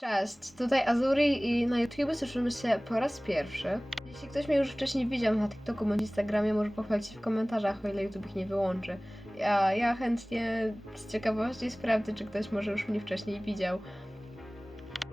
Cześć, tutaj Azuri i na YouTube słyszymy się po raz pierwszy. Jeśli ktoś mnie już wcześniej widział na TikToku bądź Instagramie, może pochwalić w komentarzach, o ile YouTube ich nie wyłączy. Ja, ja chętnie z ciekawości sprawdzę, czy ktoś może już mnie wcześniej widział.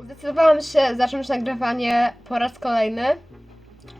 Zdecydowałam się zacząć nagrywanie po raz kolejny,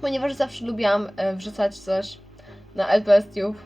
ponieważ zawsze lubiłam e, wrzucać coś na LPSTube.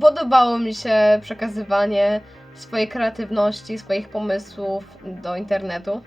Podobało mi się przekazywanie swojej kreatywności, swoich pomysłów do internetu.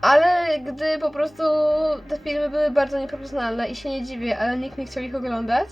Ale gdy po prostu te filmy były bardzo nieprofesjonalne i się nie dziwię, ale nikt nie chciał ich oglądać,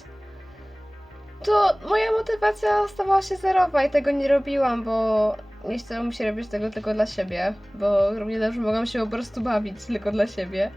to moja motywacja stawała się zerowa i tego nie robiłam, bo nie chciałam mi się robić tego tylko dla siebie, bo równie dobrze mogłam się po prostu bawić tylko dla siebie.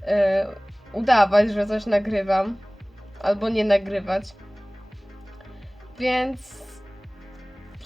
Yy, udawać, że coś nagrywam, albo nie nagrywać. Więc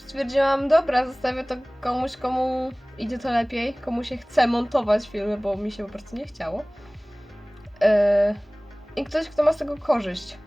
stwierdziłam, dobra, zostawię to komuś, komu idzie to lepiej, komu się chce montować filmy, bo mi się po prostu nie chciało. Yy, I ktoś, kto ma z tego korzyść.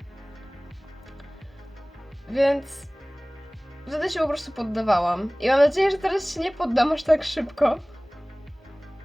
Więc wtedy się po prostu poddawałam. I mam nadzieję, że teraz się nie poddam aż tak szybko.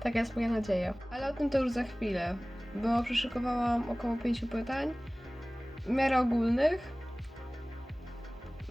Taka jest moja nadzieja. Ale o tym to już za chwilę, bo przyszykowałam około pięciu pytań, w miarę ogólnych,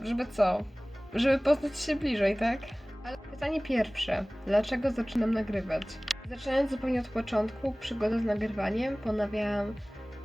żeby co? Żeby poznać się bliżej, tak? Ale pytanie pierwsze. Dlaczego zaczynam nagrywać? Zaczynając zupełnie od początku, przygodę z nagrywaniem ponawiałam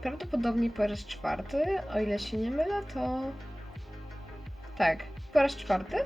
prawdopodobnie po raz czwarty. O ile się nie mylę, to... Tak, po raz czwarty.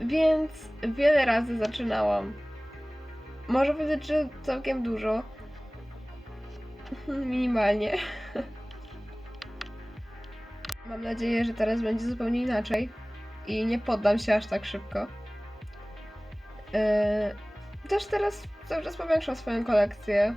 Więc wiele razy zaczynałam. Może powiedzieć, że całkiem dużo. Minimalnie. Mam nadzieję, że teraz będzie zupełnie inaczej i nie poddam się aż tak szybko. Yy, też teraz cały czas powiększam swoją kolekcję.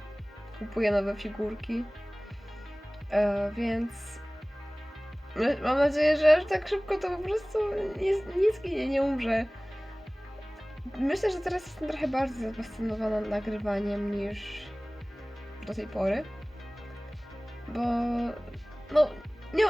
Kupuję nowe figurki. Yy, więc mam nadzieję, że aż tak szybko to po prostu nie, nie zginie, nie umrze. Myślę, że teraz jestem trochę bardziej zafascynowana nagrywaniem niż do tej pory. Bo no, nie,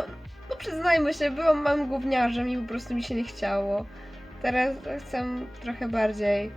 no przyznajmy się, byłam małym gówniarzem i po prostu mi się nie chciało. Teraz chcę trochę bardziej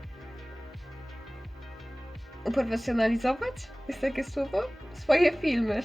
uprofesjonalizować, jest takie słowo, swoje filmy.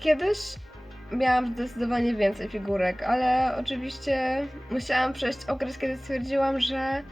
Kiedyś miałam zdecydowanie więcej figurek, ale oczywiście musiałam przejść okres, kiedy stwierdziłam, że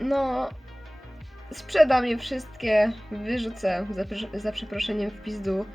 no sprzedam je wszystkie, wyrzucę za, za przeproszeniem w pizdu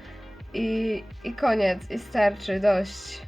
i, i koniec, i starczy, dość.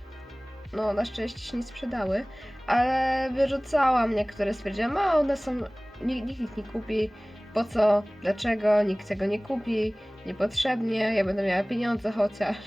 No, na szczęście się nie sprzedały, ale wyrzucałam niektóre, stwierdziłam, a one są, nikt, nikt ich nie kupi, po co, dlaczego, nikt tego nie kupi, niepotrzebnie, ja będę miała pieniądze chociaż.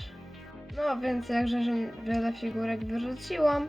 No, więc jakże że wiele figurek wyrzuciłam,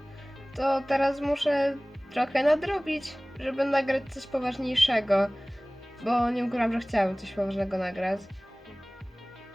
to teraz muszę trochę nadrobić, żeby nagrać coś poważniejszego, bo nie ukrywam, że chciałabym coś poważnego nagrać.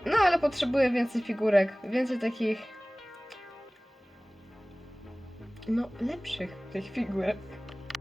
No, ale potrzebuję więcej figurek, więcej takich. No, lepszych tych figurek.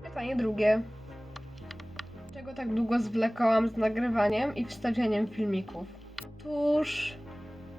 Pytanie drugie. Dlaczego tak długo zwlekałam z nagrywaniem i wstawianiem filmików? Otóż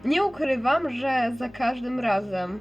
nie ukrywam, że za każdym razem,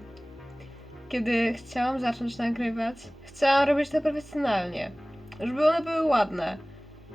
kiedy chciałam zacząć nagrywać, chciałam robić to profesjonalnie, żeby one były ładne.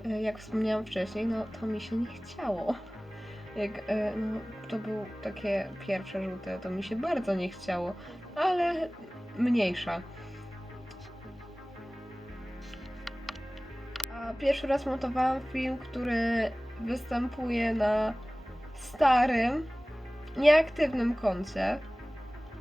E, Jak wspomniałam wcześniej, no to mi się nie chciało jak e, no, to był takie pierwsze żółte, to mi się bardzo nie chciało, ale mniejsza. A pierwszy raz montowałam film, który występuje na starym, nieaktywnym koncie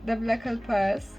The Black LPS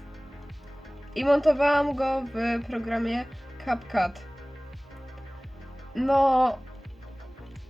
i montowałam go w programie CapCut. No,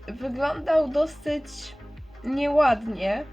wyglądał dosyć nieładnie.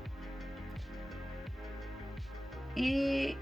I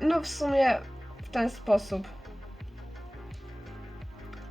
no w sumie w ten sposób.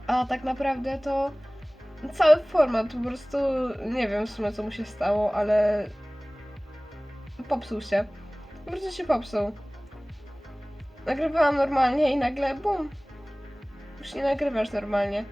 A tak naprawdę to cały format po prostu nie wiem w sumie co mu się stało, ale popsuł się. Po prostu się popsuł. Nagrywałam normalnie i nagle bum. Już nie nagrywasz normalnie.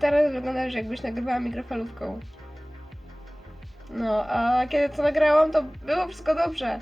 Teraz wyglądasz jakbyś nagrywała mikrofalówką. No, a kiedy to nagrałam, to było wszystko dobrze.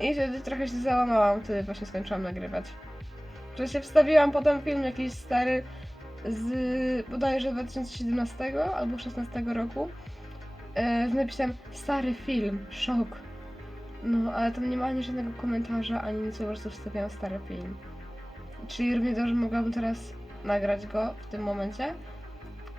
I wtedy trochę się załamałam, wtedy właśnie skończyłam nagrywać. Że się wstawiłam potem film jakiś stary z bodajże 2017 albo 2016 roku. E, z napisem stary film, szok. No, ale tam nie ma ani żadnego komentarza, ani nic, po prostu wstawiałam stary film. Czyli równie dobrze mogłabym teraz nagrać go w tym momencie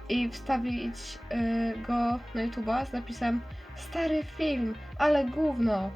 i wstawić y, go na YouTube'a z napisem stary film, ale gówno.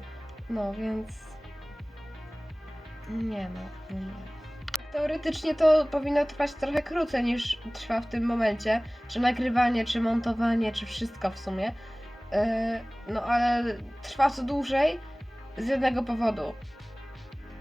No, więc... Nie no, nie. Teoretycznie to powinno trwać trochę krócej niż trwa w tym momencie. Czy nagrywanie, czy montowanie, czy wszystko w sumie. Yy, no ale trwa to dłużej z jednego powodu.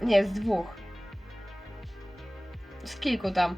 Nie, z dwóch. Z kilku tam.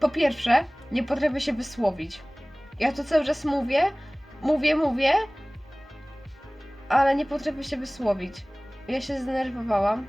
Po pierwsze, nie potrafię się wysłowić. Ja to cały czas mówię, mówię, mówię, ale nie potrafię się wysłowić. Ja się zdenerwowałam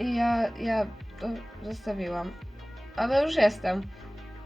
i ja, ja to zostawiłam. Ale już jestem.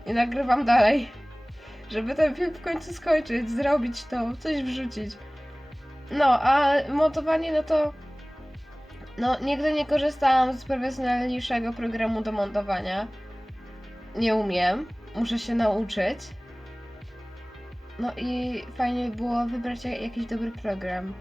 I nagrywam dalej. Żeby ten film w końcu skończyć, zrobić to, coś wrzucić. No, a montowanie, no to. No, nigdy nie korzystałam z profesjonalniejszego programu do montowania. Nie umiem. Muszę się nauczyć. No i fajnie by było wybrać ja- jakiś dobry program.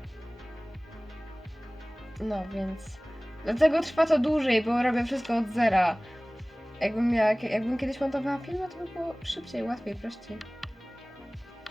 No więc. Dlatego trwa to dłużej, bo robię wszystko od zera. Jakbym, miała, jakbym kiedyś montowała filmy, to by było szybciej, łatwiej, prościej.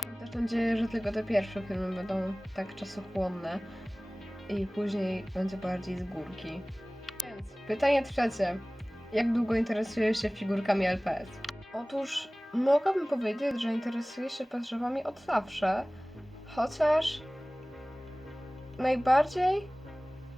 Mam też nadzieję, że tylko te pierwsze filmy będą tak czasochłonne i później będzie bardziej z górki. Więc pytanie trzecie. Jak długo interesujesz się figurkami LPS? Otóż mogłabym powiedzieć, że interesuję się Petshovami od zawsze, chociaż najbardziej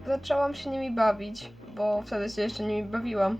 zaczęłam się nimi bawić, bo wtedy się jeszcze nimi bawiłam.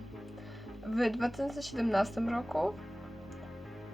W 2017 roku,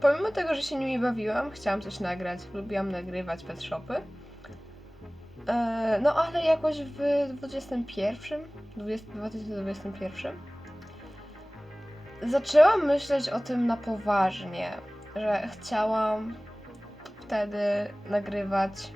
pomimo tego, że się nimi bawiłam, chciałam coś nagrać, lubiłam nagrywać pet shopy. E, no ale jakoś w 2021, 20, 2021 zaczęłam myśleć o tym na poważnie, że chciałam wtedy nagrywać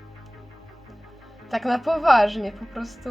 tak na poważnie, po prostu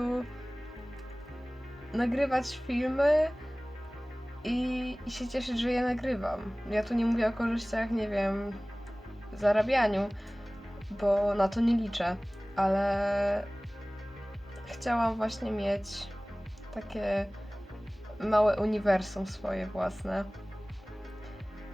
nagrywać filmy i, i się cieszyć, że je nagrywam. Ja tu nie mówię o korzyściach, nie wiem, zarabianiu, bo na to nie liczę, ale chciałam właśnie mieć takie małe uniwersum swoje własne.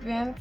Więc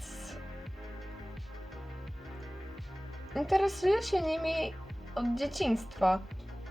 interesuję się nimi od dzieciństwa,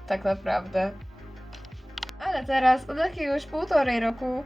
tak naprawdę. Ale teraz, od jakiegoś półtorej roku,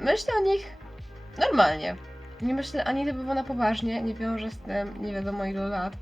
myślę o nich normalnie. Nie myślę ani typowo na poważnie, nie wiążę z tym nie wiadomo ilu lat,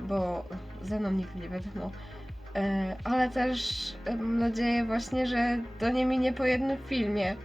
bo ze mną nigdy nie wiadomo. E, ale też e, mam nadzieję właśnie, że to nie minie po jednym filmie.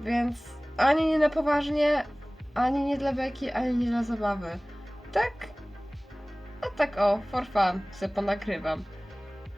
Więc ani nie na poważnie, ani nie dla beki, ani nie dla zabawy. Tak, a tak o, for fun, sobie ponagrywam.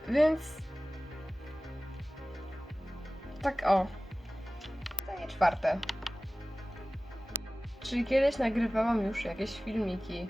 Więc... Tak o. Pytanie czwarte. Czy kiedyś nagrywałam już jakieś filmiki?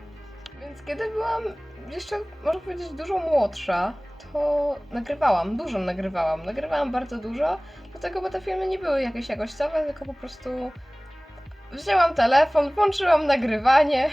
Więc kiedy byłam jeszcze, można powiedzieć, dużo młodsza, to nagrywałam, dużo nagrywałam. Nagrywałam bardzo dużo, dlatego, bo te filmy nie były jakieś jakościowe, tylko po prostu wzięłam telefon, włączyłam nagrywanie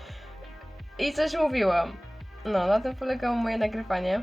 i coś mówiłam. No, na tym polegało moje nagrywanie.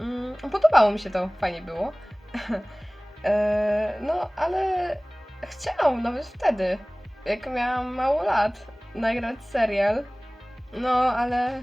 Mm, podobało mi się to, fajnie było. E, no, ale chciałam nawet wtedy, jak miałam mało lat, nagrać serial. No, ale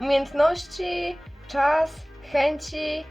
umiejętności, czas, chęci,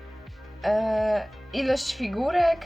e, ilość figurek,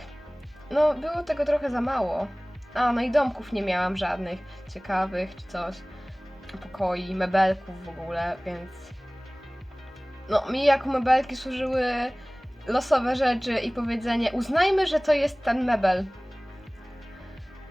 no było tego trochę za mało. A, no i domków nie miałam żadnych ciekawych czy coś. Pokoi, mebelków w ogóle, więc... No, mi jako mebelki służyły losowe rzeczy i powiedzenie uznajmy, że to jest ten mebel.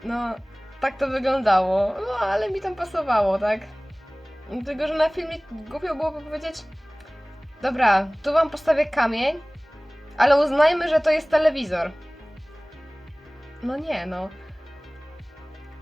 No, tak to wyglądało. No, ale mi tam pasowało, tak? Tylko, że na filmie głupio byłoby powiedzieć Dobra, tu wam postawię kamień, ale uznajmy, że to jest telewizor. No nie, no.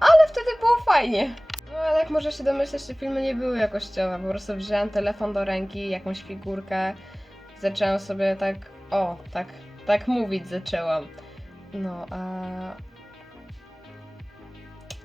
Ale wtedy było fajnie. No ale jak może się domyśleć, te filmy nie były jakościowe. Po prostu wziąłem telefon do ręki, jakąś figurkę. Zaczęłam sobie tak, o, tak, tak mówić zaczęłam. No, a...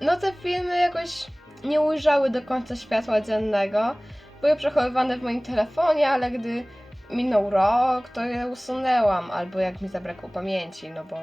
No te filmy jakoś nie ujrzały do końca światła dziennego. Były przechowywane w moim telefonie, ale gdy minął rok, to je usunęłam, albo jak mi zabrakło pamięci, no bo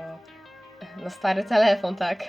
no stary telefon, tak.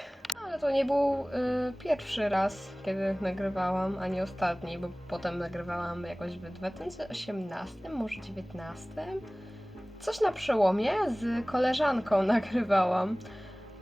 Ale to nie był y, pierwszy raz, kiedy nagrywałam, ani ostatni, bo potem nagrywałam jakoś w 2018, może 2019. Coś na przełomie z koleżanką nagrywałam.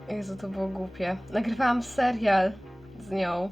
Jezu, to było głupie. Nagrywałam serial z nią.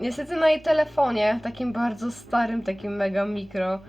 Niestety na jej telefonie, takim bardzo starym, takim mega mikro.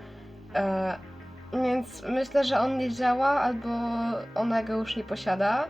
E, więc myślę, że on nie działa, albo ona go już nie posiada.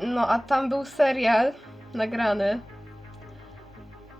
No, a tam był serial nagrany.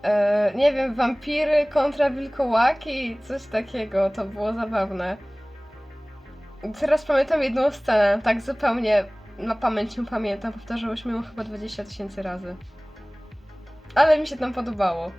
E, nie wiem, wampiry kontra wilkołaki, coś takiego, to było zabawne. Teraz pamiętam jedną scenę, tak zupełnie na pamięć ją pamiętam, powtarzałyśmy ją chyba 20 tysięcy razy. Ale mi się tam podobało.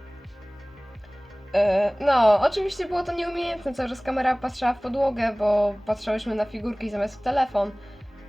E, No, oczywiście było to nieumiejętne, cały czas kamera patrzyła w podłogę, bo patrzyłyśmy na figurki zamiast w telefon,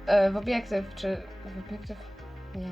e, w obiektyw, czy... w obiektyw? Nie.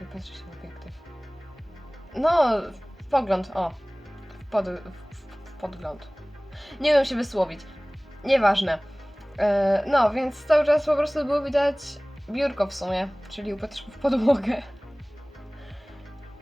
Nie patrzy się w obiektyw. No, w pogląd, o. W, pod, w, podgląd. Nie wiem się wysłowić. Nieważne. E, No, więc cały czas po prostu było widać biurko w sumie, czyli upatrzył w podłogę.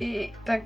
I tak.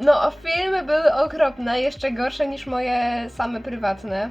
No, filmy były okropne, jeszcze gorsze niż moje same prywatne.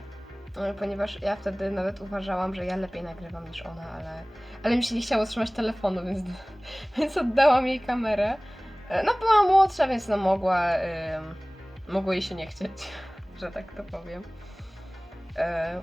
e, Ponieważ ja wtedy nawet uważałam, że ja lepiej nagrywam niż ona, ale, ale mi się nie chciało trzymać telefonu, więc, więc oddałam jej kamerę. E, No, była młodsza, więc no mogła. mogło jej się nie chcieć, że tak to powiem. E,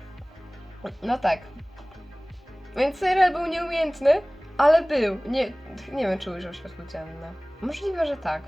no tak. Więc serial był nieumiejętny, ale był. Nie, nie wiem, czy ujrzał światło dzienne. Możliwe, że tak.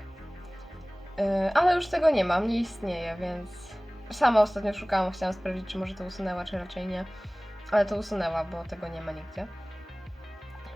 Yy, ale już tego nie mam, nie istnieje, więc sama ostatnio szukałam, chciałam sprawdzić, czy może to usunęła, czy raczej nie. Ale to usunęła, bo tego nie ma nigdzie.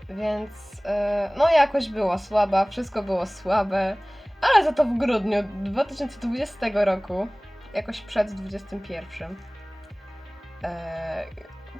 Więc yy, no jakoś było słaba, wszystko było słabe, ale za to w grudniu 2020 roku, jakoś przed 21. Yy,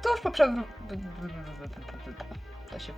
to już po prze... To się...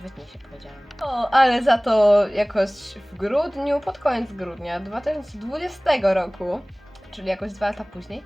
Wytnie się powiedziałam. O, ale za to jakoś w grudniu, pod koniec grudnia 2020 roku, czyli jakoś dwa lata później,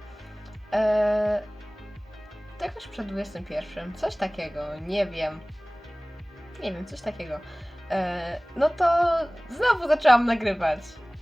e, to jakoś przed 21, coś takiego, nie wiem. Nie wiem, coś takiego. E, no to znowu zaczęłam nagrywać.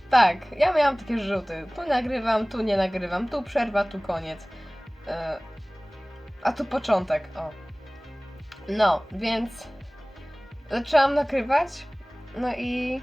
Tak, ja miałam takie rzuty. Tu nagrywam, tu nie nagrywam, tu przerwa, tu koniec. E, a tu początek, o. No, więc zaczęłam nagrywać, no i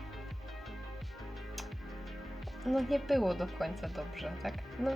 no nie było do końca dobrze, tak? No,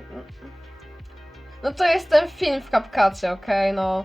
no, to jest ten film w kapkacie, okej, no.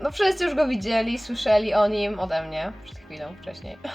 No wszyscy już go widzieli, słyszeli o nim ode mnie przed chwilą wcześniej.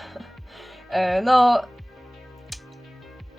E, no.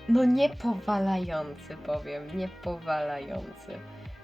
No niepowalający powiem, niepowalający.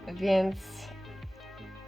Więc.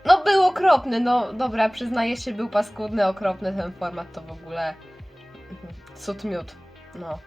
No był okropny, no dobra, przyznaję się, był paskudny, okropny ten format to w ogóle. mhm, Cud miód. No.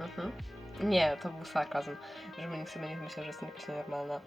Mhm. Nie, to był sarkazm, żeby nikt sobie nie myślał, że jestem jakaś nienormalna.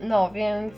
No, więc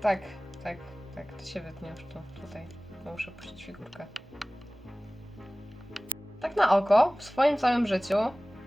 tak, tak, tak, to się wytnie już tu, tutaj. Muszę puścić figurkę. Tak na oko, w swoim całym życiu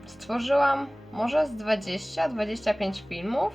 stworzyłam może z 20-25 filmów.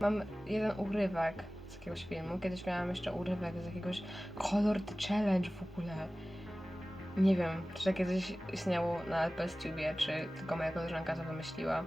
Mam jeden urywek z jakiegoś filmu. Kiedyś miałam jeszcze urywek z jakiegoś Color Challenge w ogóle. Nie wiem, czy to kiedyś istniało na LPS Tube, czy tylko moja koleżanka to wymyśliła.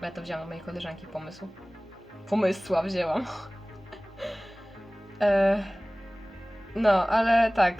Bo ja to wzięłam od mojej koleżanki pomysł. Pomysła wzięłam. e, no, ale tak.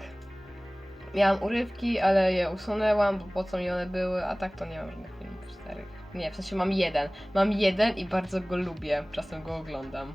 Miałam urywki, ale je usunęłam, bo po co mi one były, a tak to nie mam żadnych filmów starych. Nie, w sensie mam jeden. Mam jeden i bardzo go lubię. Czasem go oglądam.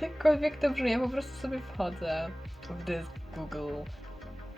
Jakkolwiek to brzmi, ja po prostu sobie wchodzę w dysk Google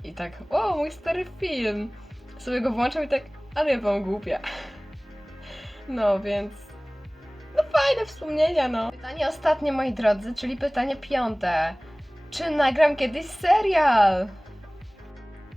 i tak, o, mój stary film. Sobie go włączam i tak, ale ja wam głupia. No, więc no fajne wspomnienia, no. Pytanie ostatnie, moi drodzy, czyli pytanie piąte. Czy nagram kiedyś serial?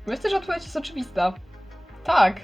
Myślę, że odpowiedź jest oczywista. Tak.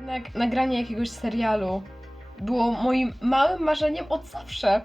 Jednak nagranie jakiegoś serialu było moim małym marzeniem od zawsze.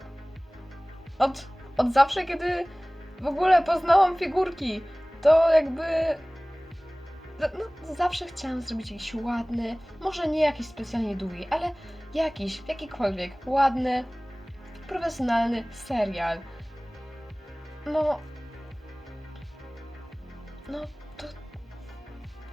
Od, od zawsze, kiedy w ogóle poznałam figurki. To jakby no, zawsze chciałam zrobić jakiś ładny, może nie jakiś specjalnie długi, ale jakiś, jakikolwiek ładny, profesjonalny serial. No. No, to.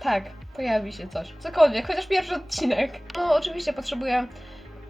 Tak, pojawi się coś. Cokolwiek, chociaż pierwszy odcinek. No, oczywiście potrzebuję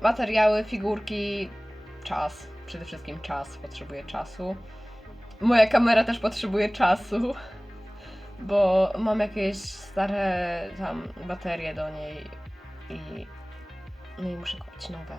materiały, figurki, czas. Przede wszystkim czas. Potrzebuję czasu. Moja kamera też potrzebuje czasu. Bo mam jakieś stare tam baterie do niej i. No i muszę kupić nowe.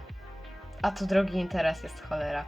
A to drogi interes jest cholera.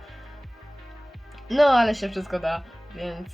No, ale się wszystko da, więc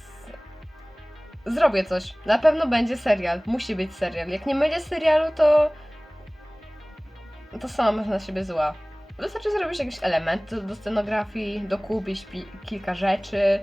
zrobię coś. Na pewno będzie serial. Musi być serial. Jak nie będzie serialu, to. To sama będę na siebie zła. Wystarczy zrobić jakiś element do, scenografii, dokupić pi- kilka rzeczy.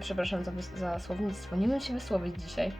Przepraszam za, za słownictwo. Nie wiem się wysłowić dzisiaj.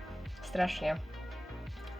Strasznie.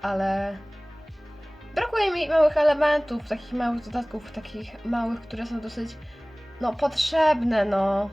Ale. Brakuje mi małych elementów, takich małych dodatków, takich małych, które są dosyć. No, potrzebne, no.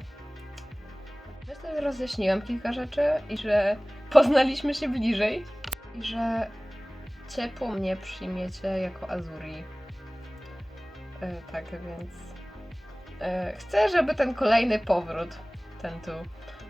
Że rozjaśniłam kilka rzeczy i że poznaliśmy się bliżej i że ciepło mnie przyjmiecie jako Azuri. E, tak więc e, chcę, żeby ten kolejny powrót, ten tu,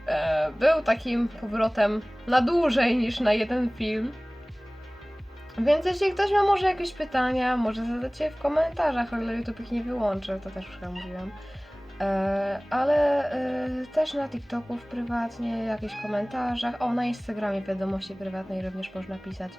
e, był takim powrotem na dłużej niż na jeden film. Więc jeśli ktoś ma może jakieś pytania, może zadać je w komentarzach, o ile YouTube ich nie wyłączy, to też już chyba mówiłam. E, ale e, też na TikToku w prywatnie, jakichś komentarzach. O, na Instagramie wiadomości prywatnej również można pisać.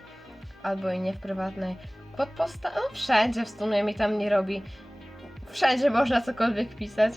Albo i nie w prywatnej. Pod posta... No wszędzie w sumie mi tam nie robi. Wszędzie można cokolwiek pisać.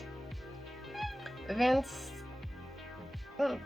Więc... mm,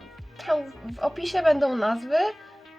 Tam w opisie będą nazwy.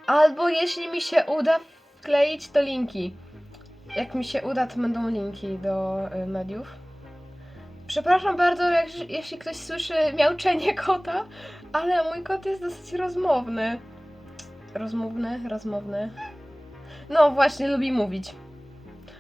Albo jeśli mi się uda wkleić, to linki. Jak mi się uda, to będą linki do y, mediów. Przepraszam bardzo, jak, jeśli ktoś słyszy miauczenie kota, ale mój kot jest dosyć rozmowny. Rozmówny, rozmowny. No właśnie, lubi mówić.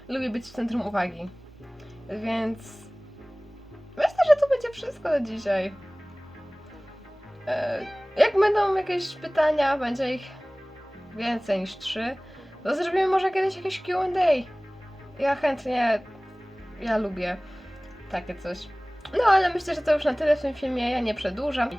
Lubi być w centrum uwagi. Więc myślę, że to będzie wszystko na dzisiaj. E, jak będą jakieś pytania, będzie ich więcej niż trzy, to zrobimy może kiedyś jakieś Q&A. Ja chętnie, ja lubię takie coś. No ale myślę, że to już na tyle w tym filmie, ja nie przedłużam.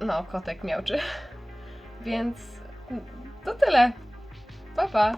No, kotek miałczy. Więc to tyle. Pa, pa.